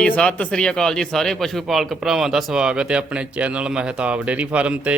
ਹਾਂਜੀ ਸਤਿ ਸ੍ਰੀ ਅਕਾਲ ਜੀ ਸਾਰੇ ਪਸ਼ੂ ਪਾਲਕ ਭਰਾਵਾਂ ਦਾ ਸਵਾਗਤ ਹੈ ਆਪਣੇ ਚੈਨਲ ਮਹਿਤਾਬ ਡੇਰੀ ਫਾਰਮ ਤੇ।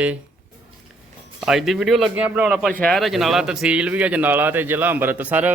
ਅੱਜ ਦੀ ਵੀਡੀਓ ਲੱਗਿਆ ਬਣਾਉਣ ਆਪਾਂ ਸ਼ਹਿਰ ਅਜਨਾਲਾ ਤਹਿਸੀਲ ਵੀ ਅਜਨਾਲਾ ਤੇ ਜ਼ਿਲ੍ਹਾ ਅੰਮ੍ਰਿਤਸਰ।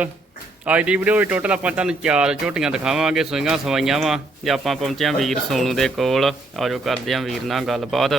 ਅੱਜ ਦੀ ਵੀਡੀਓ ਵਿੱਚ ਟੋਟਲ ਆਪਾਂ ਤੁਹਾਨੂੰ ਚਾਰ ਝੋਟੀਆਂ ਦਿਖਾਵਾਂਗੇ ਸੂਈਆਂ ਸਵਾਈਆਂ ਵਾ ਤੇ ਆਪਾਂ ਪਹੁੰਚੇ ਹਾਂ ਵੀਰ ਸੋਨੂ ਦੇ ਕੋਲ। ਆਜੋ ਕਰਦੇ ਹਾਂ ਵੀਰ ਨਾਲ ਗੱਲਬਾਤ।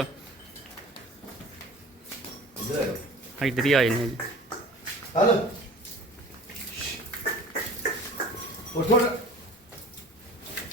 ਇੱਧਰ ਹੀ ਆਏ ਨੇ ਜੀ। ਹਲ ਉੱਠ।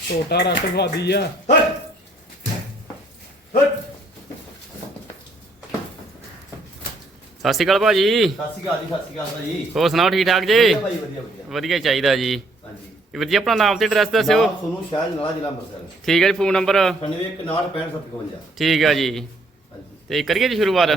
ਛੋਟਾ ਰੱਖ ਫਾਦੀ ਆ। ਹਟ। ਹਟ। ਸਤਿ ਸ਼੍ਰੀ ਅਕਾਲ ਭਾਜੀ। ਸਤਿ ਸ਼੍ਰੀ ਅਕਾਲ ਜੀ ਸਤਿ ਸ਼੍ਰੀ ਅਕਾਲ ਭਾਈ ਹੋਰ ਸੁਣਾਓ ਠੀਕ ਠਾਕ ਜੀ? ਵਧੀਆ ਭਾਈ ਵਧੀਆ ਵਧੀਆ। ਵਧੀਆ ਚਾਹੀਦਾ ਜੀ। ਹਾਂਜੀ। ਵੀਰ ਜੀ ਆਪਣਾ ਨਾਮ ਤੇ ਐਡਰੈਸ ਦੱਸਿਓ। ਨਾਮ ਸੋਨੂੰ ਸ਼ਾਹ ਜਨਾਲਾ ਜ਼ਿਲ੍ਹਾ ਅੰਮ੍ਰਿਤਸਰ। ਠੀਕ ਹੈ ਜੀ ਫੋਨ ਨੰਬਰ 916565 ਠੀਕ ਆ ਜੀ। ਹਾਂਜੀ। ਤੇ ਕਰੀਏ ਜੀ ਸ਼ੁਰੂਆਤ?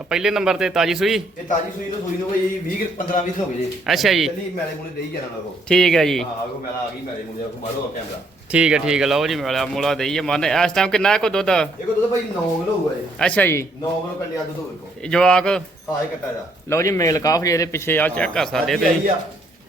ਆ ਪਹਿਲੇ ਨੰਬਰ ਤੇ ਤਾਜੀ ਸੂਈ? ਇਹ ਤਾਜੀ ਸੂਈ ਨੂੰ ਸੂਈ ਨੂੰ ਭਾਈ 20 15 20 ਹੋ ਗਏ ਜੀ। ਅੱਛਾ ਜੀ। ਚੱਲੀ ਮੈਲੇ ਮੁਲੇ ਦੇਈ ਜਾਣਾ ਲੱਗੋ ਠੀਕ ਹੈ ਜੀ। ਹਾਂ ਆਗੋ ਮੈਲਾ ਆ ਗਈ ਮੈਲੇ ਮੁਲੇ ਆਗੋ ਮਾਰੋ ਕੈਮਰਾ। ਠੀਕ ਹੈ ਠੀਕ ਹੈ ਲਓ ਜੀ ਮੇਲਾ ਮੂਲਾ ਦੇਈਏ ਮਨ ਇਸ ਟਾਈਮ ਕਿੰਨਾ ਕੋ ਦੁੱਧ? ਇਹ ਕੋ ਦੁੱਧ ਭਾਈ 9 ਕਿਲੋ ਹੋਊਗਾ ਜੀ। ਅੱਛਾ ਜੀ। 9 ਕਿਲੋ ਕੰਡਿਆ ਦੁੱਧ ਹੋਵੇਗਾ ਜਵਾਕ? ਹਾਂ ਇਹ ਕੱਟਾ ਦਾ ਲਓ ਜੀ ਮੇਲ ਕਾਫ ਜੀ ਇਹਦੇ ਪਿੱਛੇ ਆ ਚੈੱਕ ਕਰ ਸਕਦੇ ਤੁਸੀਂ।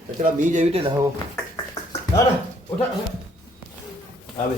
ਤੇ। ਚਲਾ ਮੀਂਹ ਜੇ ਵੀ ਢਿੱਲਾ ਹੋ। ਹਟ ਉੱਠ ਆਵੇ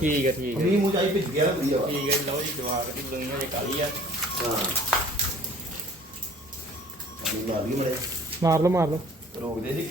ਠੀਕ ਹੈ ਠੀਕ ਹੈ। ਮੀਂਹ ਮੂੰਹ ਚਾਈ ਭਿੱਜ ਗਿਆ ਨਾ ਠੀਕ ਹੈ ਜੀ, ਲਓ ਜੀ ਜਵਾਕ ਦੀ ਦੁਨੀਆ ਦੇ ਕਾਲੀ ਆ। ਹਾਂ। ਪਾਣੀ ਮਾਰ ਲਈ ਮੜੇ ਮਾਰ ਲਓ ਮਾਰ ਲਓ। ਰੋਕ ਦੇ ਜੀ।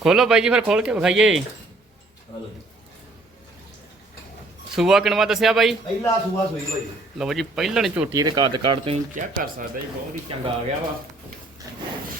ਖੋਲੋ ਬਾਈ ਜੀ ਫਿਰ ਖੋਲ ਕੇ ਵਿਖਾਈਏ। ਸੂਆ ਕਿਨਵਾ ਦੱਸਿਆ ਬਾਈ? ਪਹਿਲਾ ਸੂਆ ਸੋਈ ਭਾਈ ਲਓ ਜੀ ਪਹਿਲਣ ਝੋਟੀ ਦੇ ਕੱਦ ਕਾੜ ਤੁਸੀਂ ਚੈੱਕ ਕਰ ਸਕਦੇ ਜੀ ਬਹੁਤ ਹੀ ਚੰਗਾ ਆ ਗਿਆ ਵਾ।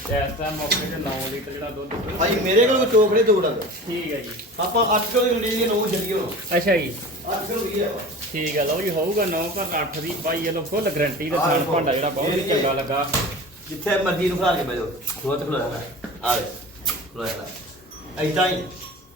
ਤੇ ਇਸ ਟਾਈਮ ਮੌਕੇ ਤੇ 9 ਲੀਟਰ ਜਿਹੜਾ ਦੁੱਧ ਭਾਈ ਮੇਰੇ ਕੋਲ ਚੋਕੜੇ ਦੋ ਡੰਗ। ਠੀਕ ਹੈ ਜੀ। ਆਪਾਂ 8 ਕਿਲੋ ਦੀ ਗੰਡੀ ਦੀ ਨੋ ਚੱਲੀ ਅੱਛਾ ਜੀ। 8 ਕਿਲੋ ਵੀ ਆ। ਵਾ। ਠੀਕ ਹੈ ਲਓ ਜੀ ਹੋਊਗਾ 9 ਪਰ 8 ਦੀ ਬਾਈ ਇਹਨੂੰ ਫੁੱਲ ਗਰੰਟੀ ਦਾ ਸਾਨ ਭਾਂਡਾ ਜਿਹੜਾ ਬਹੁਤ ਹੀ ਇਹ ਚੰਗਾ ਲੱਗਾ। ਜਿੱਥੇ ਮਰਜ਼ੀ ਨੂੰ ਖੜਾ ਕੇ ਬੈਜੋ ਬਹੁਤ ਖਲੋਇਆ ਲੈ ਆ ਵੇ ਖਲੋਇਆ ਲੈ ਐਦਾਂ ਹੀ।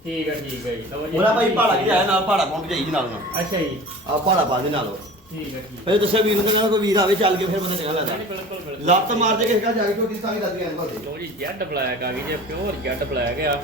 ਠੀਕ ਹੈ ਠੀਕ ਹੈ ਜੀ। ਲਓ ਜੀ ਉਹਦਾ ਭਾਈ ਭਾੜਾ ਵੀ ਆਇਆ ਨਾਲ ਭਾੜਾ ਪਹੁੰਚ ਜਾਈ ਜੀ ਨਾਲ। ਨੂੰ ਅੱਛਾ ਜੀ। ਆ ਭਾੜਾ ਪਾ ਦੇ ਨਾਲ। ਠੀਕ ਹੈ ਠੀਕ ਫਿਰ ਦੱਸਿਆ ਵੀਰ ਨੂੰ ਕਹਿੰਦਾ ਕੋਈ ਵੀਰ ਆਵੇ ਚੱਲ ਕੇ ਫਿਰ ਬੰਦਾ ਚੰਗਾ ਲੱਗਦਾ। ਨਹੀਂ ਬਿਲਕੁਲ ਬਿਲਕੁਲ। ਲੱਤ ਮਾਰ ਦੇ ਕਿਸੇ ਘਰ ਜਾ ਕੇ ਝੋਟੀ ਸਾਰੀ ਦੱਸ ਗਿਆ ਅੰਦਰ। ਲਓ ਜੀ ਜੈਡ ਬਲੈਕ ਆ ਗਈ ਜੇ ਪਿਓਰ ਜੈਡ ਬਲੈਕ ਆ।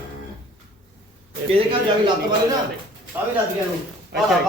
ਕਿਹਦੇ ਘਰ ਜਾ ਕੇ ਲੱਤ ਮਾਰੇ ਨਾ? ਆ ਵੀ ਗਿਆ ਨੂੰ ਅੱਛਾ।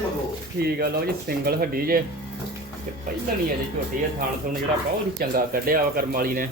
ਮੰਗੋ। ਠੀਕ ਆ ਲਓ ਜੀ ਸਿੰਗਲ ਹੱਡੀ ਜੇ। ਤੇ ਪਹਿਲਾਂ ਨਹੀਂ ਅਜੇ ਝੋਟੀ ਆ ਥਾਣ ਥੁਣ ਜਿਹੜਾ ਬਹੁਤ ਹੀ ਚੰਗਾ ਕੱਢਿਆ ਵਾ ਕਰਮ ਵਾਲੀ ਨੇ।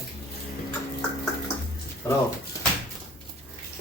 ਹਲੋ।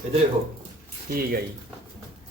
ਇਧਰ ਦੇਖੋ। ਠੀਕ ਹੈ ਜੀ।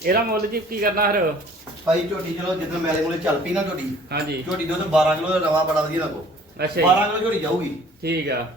ਇਹਦਾ ਮੁੱਲ ਜੀ ਕੀ ਕਰਨਾ ਹਰ ਭਾਈ ਝੋਟੀ ਚਲੋ ਜਿੱਦਾਂ ਮੈਲੇ ਮੂਲੇ ਚੱਲ ਪਈ ਨਾ ਝੋਟੀ। ਹਾਂਜੀ। ਝੋਟੀ ਦੁੱਧ 12 ਕਿਲੋ ਦਾ ਰਵਾ ਬੜਾ ਵਧੀਆ ਲੱਗੋ। ਅੱਛਾ ਜੀ। 12 ਕਿਲੋ ਝੋਟੀ ਜਾਊਗੀ। ਠੀਕ ਆ।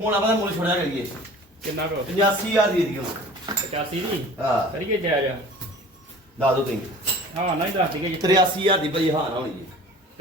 ਹੁਣ ਆਪਾਂ ਦਾ ਮੁੱਲ ਛੋੜਿਆ ਕਰੀਏ। ਕਿੰਨਾ ਕੋ? 85000 ਦੀ ਦੇ ਦਿਓ 85 ਦੀ ਹਾਂ। ਕਰੀਏ ਜਾਇਜ਼। ਦੱਸ ਦੋ ਤੁਸੀਂ। ਹਾਂ ਨਹੀਂ ਦੱਸ ਦਈਏ। ਜੀ 83000 ਦੀ ਭਾਈ ਹਾਂ ਨਾ ਹੋਣੀ ਜੀ।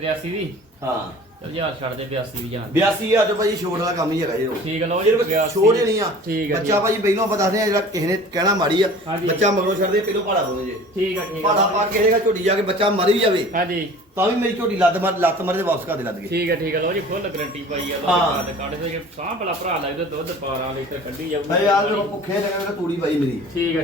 83 ਦੀ? ਹਾਂ। ਚਲ ਯਾਰ ਛੱਡ ਦੇ 82 ਵੀ ਜਾਣ 82000 ਤੋਂ ਭਾਈ ਛੋੜ ਵਾਲਾ ਕੰਮ ਹੀ ਹੈਗਾ ਜੀ ਉਹ। ਠੀਕ ਆ ਲਓ ਜੀ ਸਿਰਫ 82 ਛੋੜ ਹੀ ਨਹੀਂ ਆ। ਠੀਕ ਆ ਬੱਚਾ ਭਾਈ ਪਹਿਲੋਂ ਆਪਾਂ ਦੱਸਦੇ ਆ ਜਿਹੜਾ ਕਿਸੇ ਨੇ ਕਹਿਣਾ ਮਾੜੀ ਆ। ਹਾਂਜੀ। ਬੱਚਾ ਮਗਰੋਂ ਛੱਡਦੇ ਪਹਿਲੋਂ ਭਾੜਾ ਬੋਲੋ ਜੇ। ਠੀਕ ਆ ਠੀਕ ਭਾੜਾ ਆ ਪਾ ਕੇ ਇਹਦੇ ਝੋਟੀ ਜਾ ਕੇ ਬੱਚਾ ਮਰ ਵੀ ਜਾਵੇ। ਹਾਂਜੀ। ਤਾਂ ਵੀ ਮੇਰੀ ਝੋਟੀ ਲੱਤ ਮਾਰ ਲੱਤ ਮਾਰੇ ਤੇ ਵਾਪਸ ਕਰ ਦੇ ਲੱਦ ਕੇ ਠੀਕ ਹੈ ਠੀਕ ਹੈ ਲਓ ਜੀ ਫੁੱਲ ਗਰੰਟੀ ਪਾਈ ਆ। ਲਓ ਹਾਂ। ਕੱਢ ਕੱਢ ਦੇ ਸਾਹ ਬਲਾ ਭਰਾ ਲੱਗਦਾ ਦੁੱਧ 12 ਲੀਟਰ ਕੱਢੀ ਜਾਊਗੀ। ਭਾਈ ਯਾਰ ਜਦੋਂ ਭੁੱਖੇ ਲੱਗੇ ਤਾਂ ਤੂੜੀ ਪਾਈ ਮੇਰੀ। ਠੀਕ ਹੈ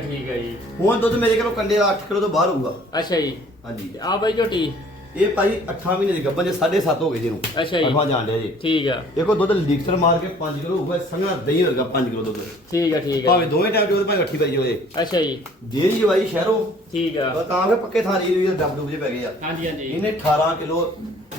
ਠੀਕ ਹੈ ਜੀ। ਹੁਣ ਦੁੱਧ ਮੇਰੇ ਕੋਲ ਕੰਡੇ ਦਾ 8 ਕਿਲੋ ਤੋਂ ਬਾਹਰ ਹੋਊਗਾ। ਅੱਛਾ ਜੀ। ਹਾਂਜੀ। ਤੇ ਆ ਬਾਈ ਝੋਟੀ। ਇਹ ਭਾਈ 8 ਮਹੀਨੇ ਦੀ ਗੱਭਣ ਜੇ 7.5 ਹੋ ਗਏ ਜਿਹਨੂੰ ਅੱਛਾ ਜੀ। ਅਠਵਾਂ ਜਾਣ ਡਿਆ ਜੀ। ਠੀਕ ਆ। ਦੇਖੋ ਦੁੱਧ ਲੀਟਰ ਮਾਰ ਕੇ 5 ਕਿਲੋ ਹੋਊਗਾ ਸੰਘਣਾ ਦਹੀਂ ਹੋਏਗਾ 5 ਕਿਲੋ ਦੁੱਧ। ਠੀਕ ਆ ਠੀਕ ਆ। ਭਾਵੇਂ ਦੋਵੇਂ ਟਾਈਮ ਚੋਂ ਭਾਵੇਂ ਅੱਠੀ ਪਈ ਹੋਵੇ ਅੱਛਾ ਜੀ। ਜਿਹੜੀ ਜਵਾਈ ਸ਼ਹਿਰੋਂ ਠੀਕ ਆ। ਤਾਂ ਕਿ ਪੱਕੇ ਥਾਂ ਦੀ ਡੱਬ ਡੁੱਬ ਜੇ ਪੈ ਗਏ ਆ। ਹਾਂਜੀ ਹਾਂਜੀ। ਇਹਨੇ 18 ਕਿਲੋ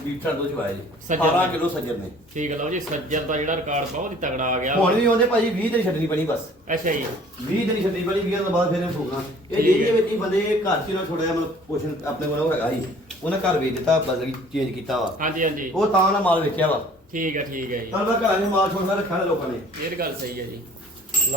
ਲੀਟਰ ਦੁੱਧ ਚਵਾਇਆ ਜੀ। ਸੱਜਰ 18 ਨੇ। ਕਿਲੋ ਸੱਜਰ ਨੇ। ਠੀਕ ਆ ਲਓ ਜੀ ਸੱਜਰ ਦਾ ਜਿਹੜਾ ਰਿਕਾਰਡ ਬਹੁਤ ਹੀ ਤਗੜਾ ਆ ਗਿਆ। ਹੁਣ ਵੀ ਆਉਂਦੇ ਭਾਜੀ 20 ਦਿਨ ਛੱਡਣੀ ਪੈਣੀ ਬਸ। ਅੱਛਾ ਜੀ। 20 ਦਿਨ ਛੱਡਣੀ ਪੈਣੀ 20 ਤੋਂ ਬਾਅਦ ਫਿਰ ਇਹਨੂੰ ਠੋਕਣਾ ਇਹ ਠੀਕ ਹੈ। ਦੇ ਵਿੱਚ ਹੀ ਬੰਦੇ ਘਰ ਚ ਨਾ ਥੋੜਾ ਜਿਹਾ ਮਤਲਬ ਪੋਸ਼ਨ ਆਪਣੇ ਕੋਲ ਉਹ ਹੈਗਾ ਸੀ ਉਹਨਾਂ ਘਰ ਵੇਚ ਦਿੱਤਾ ਬਦਲ ਚੇਂਜ ਕੀਤਾ ਵਾ। ਹਾਂਜੀ ਹਾਂਜੀ। ਉਹ ਤਾਂ ਨਾ ਮਾਲ ਵੇਚਿਆ ਵਾ। ਠੀਕ ਆ ਠੀਕ ਹੈ ਜੀ। ਤਾਂ ਮੈਂ ਘਰਾਂ 'ਚ ਮਾਲ ਛੋੜਨਾ ਰੱਖਿਆ ਨੇ ਲੋਕਾਂ ਨੇ। ਇਹ ਤਾਂ ਗੱਲ ਸਹੀ ਹੈ ਜੀ।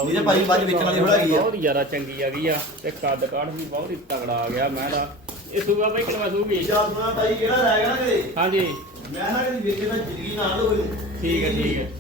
ਇਹਦੇ ਭਾਈ ਮੱਝ ਵੇਚਣ ਵਾਲੀ ਥੋੜ੍ਹਾ ਹੈਗੀ ਆ। ਬਹੁਤ ਹੀ ਜ਼ਿਆਦਾ ਚੰਗੀ ਆ ਗਈ ਆ ਤੇ ਕੱਦ ਕਾਠ ਵੀ ਬਹੁਤ ਹੀ ਤਗੜਾ ਆ ਗਿਆ ਮੈਂ ਦਾ ਇਹ ਸੂਗਾ ਬਾਈ ਕਿੰਨਾ ਸੂਗੀ ਜਾਂ ਸੁਣਾ ਭਾਈ ਕਿਹੜਾ ਲੈ ਗਿਆ ਨਾ ਕਦੇ ਹਾਂਜੀ। ਮੈਂ ਨਾ ਕਦੀ ਵੇਚੇ ਤਾਂ ਜ਼ਿੰਦਗੀ ਨਾ ਲੋ ਕੋਈ ਠੀਕ ਹੈ ਠੀਕ ਹੈ।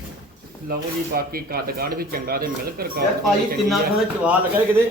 ਲਓ ਜੀ ਬਾਕੀ ਕੱਦ ਕਾਠ ਵੀ ਚੰਗਾ ਤੇ ਮਿਲਕ ਯਾਰ ਰਿਕਾਰਡ ਭਾਈ ਕਿੰਨਾ ਖਾਣਾ ਚਵਾ ਲੱਗਾ ਕਿਤੇ?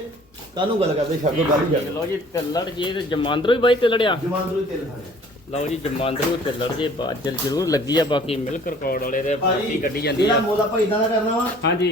ਕਾਹਨੂੰ ਗੱਲ ਕਰਦੇ ਛੱਡੋ ਗੱਲ ਹੀ ਲਓ ਜੀ ਤਿੱਲੜ ਜੇ ਤੇ ਜਮਾਂਦਰੋ ਹੀ ਬਾਈ ਤਿੱਲੜਿਆ। ਜਮਾਂਦਰੂ ਤੇਲ ਖਾਣੇ ਲਓ ਜੀ ਜਮਾਂਦਰੂ ਤਿੱਲੜ ਜੇ ਬਾਜਲ ਜ਼ਰੂਰ ਲੱਗੀ ਆ ਬਾਕੀ ਮਿਲਕ ਰਿਕਾਰਡ ਵਾਲੇ ਦੇ ਬਾਕੀ ਗੱਡੀ ਜਾਂਦੀ ਜਿਹੜਾ ਆ ਮੁੱਲ ਆਪਾਂ ਇਦਾਂ ਦਾ ਕਰਨਾ ਵਾ ਹਾਂਜੀ।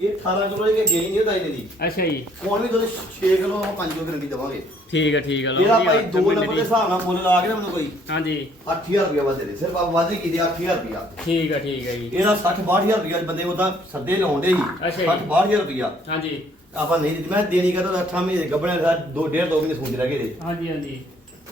ਇਹ 18 ਕਿਲੋ ਦੀ ਗੇਣੀ ਨਹੀਂ ਹੁੰਦਾ ਇਹਦੀ ਅੱਛਾ ਜੀ। ਹੁਣ ਵੀ ਦੁੱਧ 6 ਕਿਲੋ ਆਪਾਂ 5 ਕਿਲੋ ਗਰੰਟੀ ਦਵਾਂਗੇ। ਠੀਕ ਹੈ ਠੀਕ ਹੈ ਲਓ ਇਹਦਾ ਭਾਈ ਅੱਠ 2 ਮਹੀਨੇ ਨੰਬਰ ਦੇ। ਹਿਸਾਬ ਨਾਲ ਮੁੱਲ ਲਾ ਕੇ ਨਾ ਮੈਨੂੰ ਕੋਈ। ਹਾਂਜੀ। 8000 ਰੁਪਇਆ ਵੱਧ ਦੇ ਸਿਰਫ ਆਪ ਵਾਧੀ ਕੀਤੀ 8000 ਰੁਪਇਆ। ਠੀਕ ਹੈ ਠੀਕ ਹੈ ਜੀ। ਇਹਦਾ 60 62000 ਰੁਪਇਆ ਬੰਦੇ ਉਹਦਾ ਸੱਦੇ ਲਾਉਂਦੇ ਜੀ। 60 62000 ਰੁਪਇਆ। ਹਾਂਜੀ। ਆਪਾਂ ਨਹੀਂ ਦਿੱਤੀ ਮੈਂ ਦੇਣੀ ਕਰਦਾ 8 ਮਹੀਨੇ ਗੱਬਣਾ ਦਾ 2 1.5 2 ਮਹੀਨੇ ਸੂਝ ਰਹਿ ਗਏ। ਹਾਂਜੀ ਹਾਂਜੀ।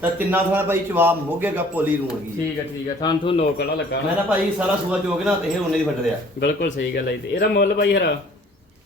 ਤਾਂ ਤਿੰਨਾਂ ਥਾਂ ਭਾਈ ਜਵਾਬ ਮੋਗੇਗਾ ਪੋਲੀ ਨੂੰ ਹੋਗੀ ਠੀਕ ਹੈ ਠੀਕ ਹੈ ਥਾਂ ਥੂ ਨੋਕ ਵਾਲਾ ਲੱਗਾ ਮੈਂ ਨਾ ਭਾਈ ਸਾਰਾ ਸੂਆ ਚੋਕ ਨਾ ਤੇ ਇਹ ਉਹਨੇ ਦੀ ਫੱਟ ਰਿਆ ਬਿਲਕੁਲ ਸਹੀ ਗੱਲ ਹੈ ਜੀ। ਇਹਦਾ ਮੁੱਲ ਬਾਈ ਹਰਾ?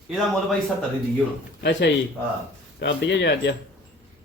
ਇਹਦਾ ਮੁੱਲ ਭਾਈ 70 ਦੀ ਦੀ ਹੁਣ ਅੱਛਾ ਜੀ। ਹਾਂ। ਕਰ ਦਈਏ ਜੈ ਜੀ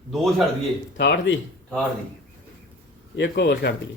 ਦੋ ਛੱਡ ਦਈਏ। 68 ਦੀ? 68 ਦੀ। ਇੱਕ ਹੋਰ ਛੱਡ ਦਈਏ।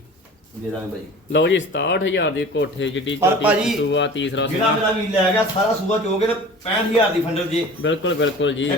ਦੇ ਦਾਂਗੇ ਭਾਈ ਲਓ ਜੀ 67000 ਦੀ ਕੋਠੇ ਜਿੱਡੀ ਪਰ ਭਾਜੀ, ਸੂਆ ਤੀਸਰਾ ਜਿਹੜਾ ਸੂਆ। ਮੇਰਾ ਵੀ ਲੈ ਗਿਆ ਸਾਰਾ ਸੂਬਾ ਚੋਗੇ ਤੇ 65000 ਦੀ ਫੰਡਰ ਜੀ। ਬਿਲਕੁਲ ਬਿਲਕੁਲ ਜੀ।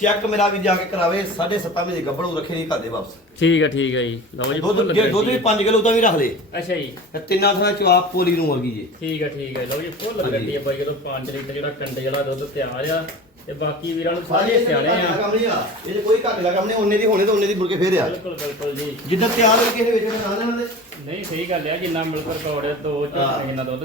ਚੈੱਕ ਮੇਰਾ ਵੀ ਜਾ ਕੇ ਕਰਾਵੇ 7.5 ਮਹੀਨੇ ਗੱਭਰੂ ਰੱਖੇ ਨਹੀਂ ਕਰਦੇ ਵਾਪਸ। ਠੀਕ ਹੈ ਠੀਕ ਹੈ ਜੀ। ਲਓ ਜੀ ਦੁੱਧ ਜੇ ਦੁੱਧ ਵੀ ਗਰੰਟੀ। 5 ਕਿਲੋ ਤਾਂ ਵੀ ਰੱਖ ਦੇ। ਅੱਛਾ ਜੀ। ਤੇ ਤਿੰਨਾਂ ਥਾਂ ਚਵਾਪ ਪੋਲੀ ਨੂੰ ਮੁਰਗੀ ਜੀ। ਠੀਕ ਹੈ ਠੀਕ ਹੈ ਲਓ ਜੀ ਫੁੱਲ ਹਾਂਜੀ। ਗੱਡੀ ਹੈ ਬਾਈ ਜਦੋਂ 5 ਲੀਟਰ ਜਿਹੜਾ ਕੰਡੇ ਵਾਲਾ ਦੁੱਧ ਤਿਆਰ ਆ ਤੇ ਬਾਕੀ ਵੀਰਾਂ ਨੂੰ ਸਾਰੇ ਸਿਆਣੇ ਆ। ਕੰਮ ਨਹੀਂ ਆ। ਇਹ ਕੋਈ ਘੱਟ ਦਾ ਕੰਮ ਨਹੀਂ ਉਹਨੇ ਦੀ ਹੋਣੇ ਤੇ ਉਹਨੇ ਦੀ ਮੁੜ ਕੇ ਫੇਰ ਆ। ਬਿਲਕੁਲ ਬਿਲਕੁਲ ਜੀ। ਜਿੱਦਾਂ ਤਿਆਰ ਹੋ ਕੇ ਕਿਸੇ ਵਿੱਚ ਨਾ ਨਾ ਦੇ। ਨਹੀਂ ਸਹੀ ਗੱਲ ਆ ਜਿੰਨਾ ਮਿਲਕ ਰਿਕਾਰਡ ਹੈ ਦੋ ਹਾਂ। ਝੋਟੀਆਂ ਜਿੰਨਾ ਦੁੱਧ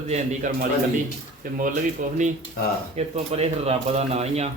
ਦੇਣ ਦੀ ਕਰਮ ਵਾਲੀ। ਗੱਡੀ ਤੇ ਮੁੱਲ ਵੀ ਕੁਛ ਨਹੀਂ। ਹਾਂ। ਇਤੋਂ ਪਰੇ ਫਿਰ ਰੱਬ ਦਾ ਨਾਂ ਹੀ ਆ।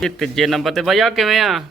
ਤੇ ਤੀਜੇ ਨੰਬਰ ਤੇ ਬਾਈ ਆ ਕਿਵੇਂ ਆ?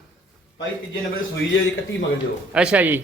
ਭਾਈ ਤੀਜੇ ਨੰਬਰ ਤੇ ਸੂਈ ਜੇ ਕੱਟੀ ਮਗਰ ਦਿਓ। ਅੱਛਾ ਜੀ।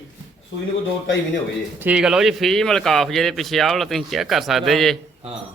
ਸੂਈ ਨੂੰ ਕੋਈ 2 2.5 ਮਹੀਨੇ ਹੋ ਗਏ ਜੀ। ਠੀਕ ਹੈ ਲਓ ਜੀ ਫੀਮੇਲ ਕਾਫ ਜਿਹਦੇ ਪਿੱਛੇ ਵਾਲਾ ਤੁਸੀਂ ਚੈੱਕ ਕਰ ਸਕਦੇ ਜੇ। ਹਾਂ।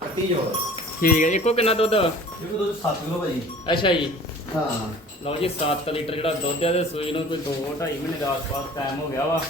ਕੱਟੀ ਜੋ ਠੀਕ ਹੈ ਇੱਕੋ ਕਿੰਨਾ ਦੁੱਧ? ਇਹ ਦੁੱਧ 7 ਕਿਲੋ ਭਾਈ ਅੱਛਾ ਜੀ। ਹਾਂ। ਲਓ ਜੀ 7 ਲੀਟਰ ਜਿਹੜਾ ਦੁੱਧ ਆ ਤੇ ਸੂਈ ਨੂੰ ਕੋਈ 2 2.5 ਮਹੀਨੇ ਦਾ ਆਸ-ਪਾਸ ਟਾਈਮ ਹੋ ਗਿਆ ਵਾ।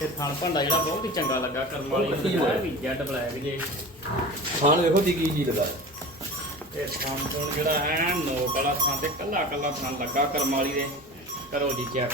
ਤੇ ਥਣ ਭੰਡਾ ਜਿਹੜਾ ਬਹੁਤ ਹੀ ਚੰਗਾ ਲੱਗਾ ਕਰਮ ਵਾਲੀ। ਵੀ ਜੈਟ ਬਲੈਕ ਜੇ। ਖਾਣ ਵੇਖੋ ਦੀ ਕੀ ਜੀ ਲਗਾ ਤੇ ਥਣ ਜਿਹੜਾ ਹੈ ਨੋਕ ਵਾਲਾ ਥਣ ਤੇ ਕੱਲਾ ਕੱਲਾ ਥਣ ਲੱਗਾ ਕਰਮ ਵਾਲੀ ਦੇ। ਕਰੋ ਜੀ ਚੈੱਕ।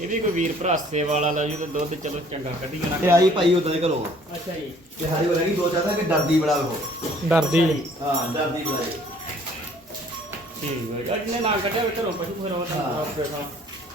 ਇਹ ਵੀ ਕੋਈ ਵੀਰ ਭਰਾਸੇ ਵਾਲਾ ਲਾ ਜੀ ਤੇ ਦੁੱਧ ਚਲੋ ਚੰਗਾ ਕੱਢੀ ਜਾਣਾ। ਤੇ ਆਈ ਭਾਈ ਉਦਾਂ ਦੇ ਘਰੋਂ। ਅੱਛਾ ਜੀ। ਤੇ ਹਾਰੀ ਹੋ ਰਹੀ ਦੋ ਚਾਹਤਾ ਕਿ ਡਰਦੀ ਬੜਾ ਵੇਖੋ ਡਰਦੀ। ਹਾਂ ਡਰਦੀ ਬੜਾ ਜੀ ਠੀਕ ਹੈ ਅੱਜ ਨੇ ਨਾ ਕੱਢਿਆ ਵੀ ਘਰੋਂ ਪਸ਼ੂ ਫਿਰ ਉਹ ਹਾਂ।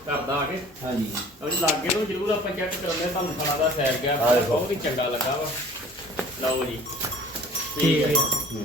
ਕਰਦਾ ਆ ਕੇ। ਹਾਂਜੀ। ਉਹ ਜੀ ਲਾਗੇ ਤੋਂ ਜ਼ਰੂਰ ਆਪਾਂ ਚੈੱਕ ਕਰਾਉਂਦੇ ਤੁਹਾਨੂੰ ਖਾਣਾ ਦਾ ਸੈਰ ਗਿਆ। ਬਹੁਤ ਹੀ ਚੰਗਾ ਲੱਗਾ ਵਾ। ਲਓ ਜੀ। ਠੀਕ ਹੈ।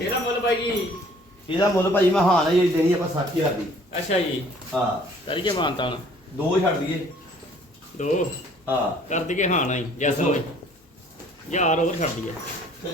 ਇਹਦਾ ਮੁੱਲ ਬਾਈ ਜੀ? ਇਹਦਾ ਮੁੱਲ ਭਾਈ ਮੈਂ ਹਾਂ ਨਾ ਜੀ ਦੇਣੀ ਆਪਾਂ 60000 ਦੀ। ਅੱਛਾ ਜੀ। ਹਾਂ। ਕਰੀਏ ਮਾਨਤਾਨ ਦੋ ਛੱਡ ਦਈਏ। ਦੋ। ਹਾਂ। ਕਰ ਦਈਏ ਹਾਂ ਨਾ ਜੀ ਜੈਸ ਦੱਸੋ। ਯਾਰ ਹੋਰ ਛੱਡ ਦਈਏ। ਤੇ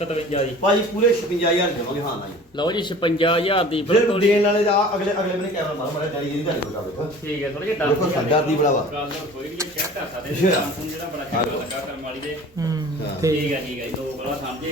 57 ਜੀ। ਭਾਈ ਪੂਰੇ 56000 ਦੇਵਾਂਗੇ ਹਾਂ ਨਾ ਜੀ ਲਓ ਜੀ 56000 ਦੀ ਫਿਰ ਬਿਲਕੁਲ ਦੇਣ ਵਾਲੇ ਦਾ ਅਗਲੇ ਅਗਲੇ ਬਨੇ ਕੈਮਰਾ ਮਾਰ ਮਾਰੇ ਡੈਡੀ ਜੀ ਤੁਹਾਡੇ ਕੋਲ ਜਾਵੇ ਠੀਕ ਹੈ ਥੋੜਾ ਜਿਹਾ ਦੇਖੋ ਡਰ ਡਰਦੀ ਬੜਾ ਵਾ। ਗੱਲ ਕੋਈ ਨਹੀਂ ਚੈੱਕ ਕਰ ਸਕਦੇ ਅੱਛਾ। ਜਾਨਸਨ ਜਿਹੜਾ ਬੜਾ ਚੰਗਾ ਲੱਗਾ ਕਰਮ ਵਾਲੀ ਦੇ। ਹੂੰ ਹਾਂ। ਠੀਕ। ਹੈ ਠੀਕ ਹੈ ਜੀ, ਦੋ ਬੜਾ ਸਮਝੇ।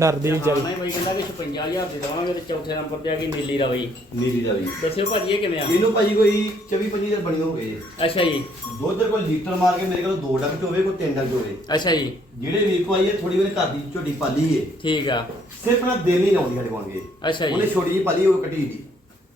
ਡਰਦੀ ਨਹੀਂ ਹਾਂ ਚੱਲ ਨਾ ਬਾਈ ਕਹਿੰਦਾ ਕਿ 56000 ਦੇ ਦਵਾਂਗੇ ਤੇ ਚੌਥੇ ਨੰਬਰ ਤੇ ਆ ਗਈ ਨੀਲੀ ਰਵੀ। ਨੀਲੀ ਦਾ ਵੀ ਦੱਸਿਓ ਭਾਜੀ ਇਹ ਕਿਵੇਂ ਆ? ਇਹਨੂੰ ਭਾਜੀ ਕੋਈ 24 25 ਦਿਨ ਬਣੀ ਹੋ ਗਏ ਅੱਛਾ ਜੀ। ਦੁੱਧ ਕੋਈ ਲੀਟਰ ਮਾਰ ਕੇ ਮੇਰੇ ਕੋਲ ਦੋ ਡੰਗ ਚੋਵੇ ਕੋਈ ਤਿੰਨ ਡੰਗ ਚੋਵੇ। ਅੱਛਾ ਜੀ। ਜਿਹੜੇ ਵੀਰ ਕੋ ਆਈ ਹੈ ਥੋੜੀ ਵਾਰ ਘਰ ਦੀ ਝੋਟੀ ਪਾਲੀ ਏ ਠੀਕ ਆ। ਸਿਰਫ ਨਾ ਦਿਲ ਨਹੀਂ ਲਾਉਂਦੀ ਸਾਡੇ ਕੋਲ ਇਹ ਅੱਛਾ ਉਹਨੇ ਜੀ ਛੋਟੀ ਜਿਹੀ ਪਾਲੀ ਉਹ ਕੱਟੀ ਦੀ।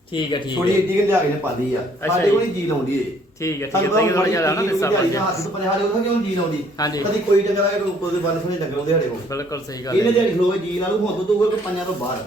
ਠੀਕ ਹੈ ਠੀਕ ਹੈ। ਏਡੀ ਕਿ ਲਿਆ ਕੇ ਨੇ ਪਾਲੀ ਆ। ਅੱਛਾ ਸਾਡੇ ਕੋਲ। ਨਹੀਂ ਜੀ ਲਾਉਂਦੀ ਏ ਠੀਕ ਹੈ ਠੀਕ ਹੈ ਤਾਂ ਥੋੜਾ ਜਿਹਾ ਨਾ ਦੱਸਾ ਦਾ ਹੱਥ ਤੋਂ ਪਰੇ ਹਾਲੇ ਉਹਦਾ ਕਿਉਂ ਜੀ ਲਾਉਂਦੀ? ਹਾਂਜੀ। ਕਦੀ ਕੋਈ ਆਇਆ ਕੋਈ ਉੱਪਰ ਦੇ ਬੰਨ ਸੁਣੇ ਡੰਗਰ ਆਉਂਦੇ ਸਾਡੇ ਕੋਲ। ਬਿਲਕੁਲ ਸਹੀ ਗੱਲ ਇਹਨੇ ਹੈ ਜਿਹੜੀ ਖਲੋਵੇ ਜੀ ਲਾਲੂ ਹੁਣ ਤੋਂ ਕੋਈ ਪੰਜਾਂ ਤੋਂ ਬਾਹਰ।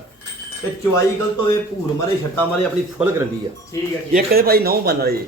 ਤੇ ਚੁਆਈ ਗਲਤ ਹੋਵੇ ਭੂਰ ਮਾਰੇ ਛੱਟਾ ਮਾਰੇ ਆਪਣੀ ਫੁੱਲ ਗਰੰਟੀ ਆ। ਠੀਕ ਹੈ ਠੀਕ ਇੱਕ ਦੇ ਭਾਈ ਨੌ ਬੰਨ ਵਾਲੇ।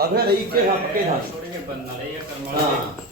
ਆਖਿਆ ਰਹੀ ਕਿ ਹੱਪ ਕੇ ਥਾਂ। ਥੋੜੇ ਜਿਹੇ ਬੰਨ ਵਾਲੇ ਆ ਕਰਮ ਹਾਂ। ਵਾਲੇ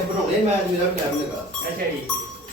ਇਹ ਬਣਾਉਣੇ ਮੈਂ ਮੇਰਾ ਟਾਈਮ ਲਗਾ। ਅੱਛਾ ਜੀ।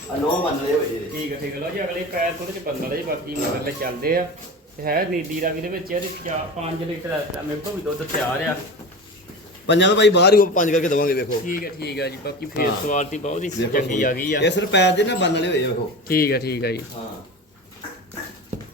ਆ ਨੌ ਬੰਨ ਵਾਲੇ ਹੋਏ ਜਿਹੜੇ ਠੀਕ ਹੈ ਠੀਕ ਹੈ ਲਓ ਜੀ ਅਗਲੇ ਪੈਰ ਥੋੜੇ ਜਿਹੇ ਬੰਨ ਵਾਲੇ ਬਾਕੀ ਮਗਰ ਤੇ ਚੱਲਦੇ ਆ। ਤੇ ਹੈ ਨੀਲੀ ਰਵੀ ਦੇ ਵਿੱਚ ਇਹਦੇ 5 ਲੀਟਰ ਆ ਮੇਰੇ ਕੋਲ ਵੀ ਦੁੱਧ ਤਿਆਰ ਆ। ਪੰਜਾਂ ਤੋਂ ਭਾਈ ਬਾਹਰ ਹੀ ਉਹ ਪੰਜ ਕਰਕੇ ਦਵਾਂਗੇ ਵੇਖੋ। ਠੀਕ ਹੈ ਠੀਕ ਹੈ ਜੀ ਬਾਕੀ ਫੇਸ ਹਾਂ। ਕੁਆਲਿਟੀ ਬਹੁਤ ਹੀ ਦੇਖੋ ਚੰਗੀ ਆ ਗਈ ਆ। ਇਹ ਸਿਰ ਪੈਰ ਦੇ ਨਾ ਬੰਨ ਵਾਲੇ ਹੋਏ ਆ ਵੇਖੋ। ਠੀਕ ਹੈ ਠੀਕ ਹੈ ਜੀ। ਹਾਂ।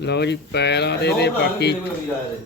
ਲਓ ਜੀ ਪੈਰਾਂ ਦੇ ਨੌ ਦੇ ਬਣਾ ਲਓ ਬਾਕੀ ਜਿਹੜੇ ਕੋਈ ਆਏ ਨੇ।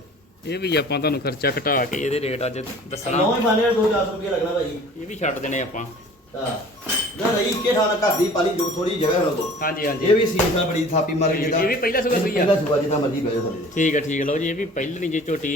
ਇਹ ਵੀ ਆਪਾਂ ਤੁਹਾਨੂੰ ਖਰਚਾ ਘਟਾ ਕੇ ਇਹਦੇ ਰੇਟ ਅੱਜ ਦੱਸਣਾ। ਨੌ ਹੀ ਬੰਨੇ 2000 ਰੁਪਏ ਲੱਗਣਾ ਭਾਈ। ਇਹ ਵੀ ਛੱਡ ਦੇਣੇ ਆਪਾਂ। ਹਾਂ। ਨਾ ਨਹੀਂ ਕਿ ਥਾਂ ਘਰ ਦੀ ਪਾਲੀ ਜੋ ਥੋੜੀ ਜਗ੍ਹਾ ਕੋ ਹਾਂਜੀ ਹਾਂਜੀ। ਇਹ ਵੀ ਸੀਸ ਨਾਲ ਬੜੀ ਥਾਪੀ ਮਾਰ ਕੇ ਇਹ ਵੀ ਪਹਿਲਾ ਸੁਗਾ ਸਹੀ ਆ। ਪਹਿਲਾ ਸੁਗਾ ਜਿੱਦਾਂ ਮਰਜ਼ੀ ਬਹਿ ਜਾ ਥੱਲੇ। ਠੀਕ ਹੈ ਠੀਕ ਹੈ ਲਓ ਜੀ ਇਹ ਵੀ ਪਹਿਲ ਨਹੀਂ ਜੇ ਝੋਟੀ।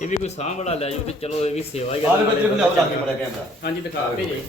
ਇਹ ਵੀ ਕੋਈ ਸਾਂਭ ਵਾਲਾ ਲੈ ਜਾਓ ਤੇ ਚਲੋ ਇਹ ਵੀ ਸੇਵਾ ਹੀ ਆਹ ਕਰਨੀ ਬੱਚੇ ਲਿਆਓ ਲਾ ਕੇ ਮੜਾ ਕੈਮਰਾ ਹਾਂਜੀ ਦਿਖਾ ਕੇ ਜੀ।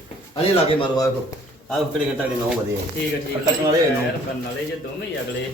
ਅਰੇ ਲਾ ਕੇ ਮਾਰੋ ਆਹ ਵੇਖੋ ਆਹ ਕਿਹੜੇ ਘੰਟੇ ਦੇ ਨੌ ਵਧੇ ਆ। ਠੀਕ ਹੈ ਠੀਕ ਹੈ ਕੱਟਣ ਵਾਲੇ ਨੇ। ਬੰਨ ਵਾਲੇ ਜੇ ਦੋਵੇਂ ਹੀ ਅਗਲੇ।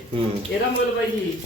ਇਹਦਾ ਮੁੱਲ ਬਾਈ ਜੀ?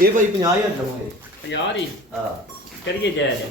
ਇਹ ਭਾਈ 50000 ਦਵਾਂਗੇ। 50 ਹੀ? ਹਾਂ। ਕਰੀਏ ਜਾਇਜ਼।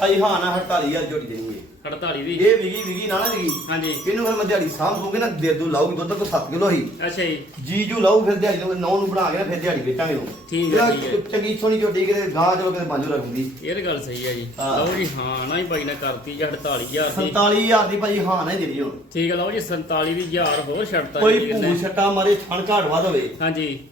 ਭਾਈ ਹਾਂ ਨਾ 48000 ਜੋੜੀ ਦੇਣੀ ਹੈ 48 ਦੀ? ਇਹ ਵਿਗੀ ਵਿਗੀ ਨਾ ਨਾ ਵਿਗੀ ਹਾਂਜੀ। ਇਹਨੂੰ ਫਿਰ ਮੈਂ ਦਿਹਾੜੀ ਸਾਂਭ ਦੂੰਗੇ ਨਾ ਦੇ ਦੂ ਲਾਊਗੀ ਦੁੱਧ ਕੋ 7 ਕਿਲੋ ਹੀ। ਅੱਛਾ ਜੀ। ਜੀ ਜੂ ਲਾਊ ਫਿਰ ਦਿਹਾੜੀ ਨੂੰ ਨੌ ਨੂੰ ਬਣਾ ਕੇ ਨਾ ਫਿਰ ਦਿਹਾੜੀ ਵੇਚਾਂਗੇ ਨੂੰ ਠੀਕ ਹੈ, ਠੀਕ ਹੈ। ਚੰਗੀ ਸੋਹਣੀ ਝੋਟੀ ਕਿਤੇ ਗਾਂ ਚਲੋ ਕਿਤੇ ਬਾਂਝੋ ਰੱਖੂਗੀ ਇਹ ਤਾਂ ਗੱਲ ਸਹੀ ਹੈ ਜੀ। ਹਾਂ। ਲਓ ਜੀ ਹਾਂ ਨਾ ਹੀ ਬਾਈ ਨੇ ਕਰਤੀ ਜੀ 48000 ਦੀ। 47000 ਦੀ ਭਾਈ ਹਾਂ ਨਾ ਹੀ ਦੇਣੀ ਹੁਣ। ਠੀਕ ਹੈ ਲਓ ਜੀ 47 ਦੀ ਹਜ਼ਾਰ ਹੋਰ ਛੱਡਤਾ ਕੋਈ ਜੀ ਭੂ ਇਹਨੇ। ਛੱਟਾ ਮਾਰੇ ਥਣ ਘਾਟ ਵੱਧ ਹੋਵੇ। ਹਾਂਜੀ।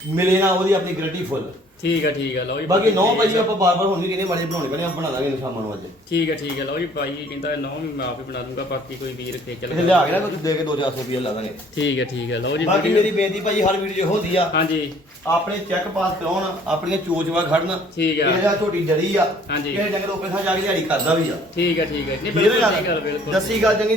ਮਿਲੇ ਨਾ ਉਹਦੀ ਆਪਣੀ ਗਰੰਟੀ ਫੁੱਲ। ਠੀਕ ਹੈ ਠੀਕ ਹੈ ਲਓ ਜੀ ਬਾਕੀ ਨੌ ਭਾਈ ਆਪਾਂ ਬਾਰ-ਬਾਰ ਹੁਣ ਵੀ ਕਹਿੰਦੇ ਮਾੜੇ ਬਣਾਉਣੇ ਪੈਣੇ ਆਪਾਂ ਬਣਾ ਦਾਂਗੇ ਇਹਨੂੰ ਸ਼ਾਮਾਂ ਨੂੰ ਅੱਜ। ਠੀਕ ਹੈ ਠੀਕ ਹੈ ਲਓ ਜੀ ਭਾਈ ਕਹਿੰਦਾ ਨੌ ਵੀ ਮੈਂ ਆਪ ਹੀ ਬਣਾ ਦੂੰਗਾ ਬਾਕੀ ਕੋਈ ਵੀਰ ਖੇਚਲ ਇਹ ਲਿਆ ਕੇ ਨਾ ਕੁਝ ਦੇ ਕੇ 2-400 ਰੁਪਏ ਲਾ ਦਾਂਗੇ। ਠੀਕ ਹੈ ਠੀਕ ਹੈ ਲਓ ਜੀ ਬਾਕੀ ਮੇਰੀ ਬੇਨਤੀ ਭਾਈ ਹਰ ਵੀਡੀਓ ਹੁੰਦੀ ਆ। ਹਾਂਜੀ। ਆਪਣੇ ਚੈੱਕ ਪਾਸ ਕਰਾਉਣ ਆਪਣੀਆਂ ਚੋਚਵਾ ਖੜਨ ਠੀਕ ਆ। ਇਹ ਜਿਹੜਾ ਝੋਟੀ ਡਰੀ ਆ ਹਾਂਜੀ। ਇਹ ਜੰਗਲ ਉੱਪਰ ਥਾਂ ਜਾ ਕੇ ਦਿਹਾੜੀ ਕਰਦਾ ਵੀ ਆ। ਠੀਕ ਹੈ ਠੀਕ ਹੈ ਨਹੀਂ ਬਿਲਕੁਲ ਸਹੀ ਗੱਲ ਬਿਲਕੁਲ। ਦੱਸੀ ਗੱਲ ਚੰਗੀ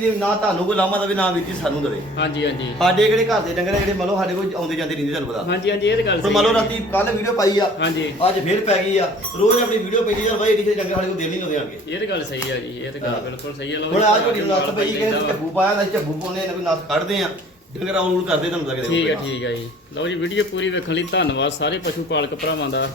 ਦੀ ਨਾ ਤੁਹਾਨੂੰ ਕੋਈ ਲਾਮਾ ਦਵੇ ਨਾ ਜੀ ਸਾਨੂੰ ਦਵੇ। ਹਾਂਜੀ ਹਾਂਜੀ। ਸਾਡੇ ਕਿਹੜੇ ਘਰ ਦੇ ਡੰਗਰ ਆ ਜਿਹੜੇ ਮੰਨ ਲਓ ਸਾਡੇ ਕੋਲ ਆਉਂਦੇ ਜਾਂਦੇ ਰਹਿੰਦੇ ਤੁਹਾਨੂੰ ਪਤਾ। ਹਾਂਜੀ ਹਾਂਜੀ ਇਹ ਤਾਂ ਗੱਲ ਹੁਣ ਸਹੀ ਮੰਨ ਲਓ ਹੈ ਰਾਤੀ ਕੱਲ ਵੀਡੀਓ ਪਾਈ ਆ ਹਾਂਜੀ। ਅੱਜ ਫੇਰ ਪੈ ਗਈ ਆ। ਰੋਜ਼ ਆਪਣੀ ਵੀਡੀਓ ਪੈਂਦੀ ਯਾਰ ਬਾਈ ਜਿਹੇ ਡੰਗਰ ਸਾਡੇ ਕੋਲ ਦਿਲ ਨਹੀਂ ਲਾਉਂਦੇ ਆਣਗੇ ਇਹ ਤਾਂ ਗੱਲ ਸਹੀ ਹੈ ਜੀ ਇਹ ਤਾਂ ਗੱਲ। ਬਿਲਕੁਲ ਸਹੀ ਹੈ ਲਓ ਹੁਣ ਆ ਨੂੰ ਨਾਲ ਨੱਥ ਪਈ ਕਿਸੇ ਵਾ। ਝੱਬੂ ਪਾਇਆ ਨਾ ਝੱਬੂ ਪਾਉਣੇ ਨਾ ਕੋਈ ਨੱਥ ਕੱਢਦੇ ਆ ਡੰਗਰ ਆਉਣ ਕਰਦੇ ਤੁਹਾਨੂੰ ਲੱਗਦੇ ਠੀਕ ਹੈ ਠੀਕ ਹੈ ਜੀ। ਲਓ ਜੀ ਵੀਡੀਓ ਪੂਰੀ ਵੇਖਣ ਲਈ ਧੰਨਵਾਦ ਸਾਰੇ ਪਸ਼ੂ ਪਾਲਕ ਭਰਾਵਾਂ ਦਾ।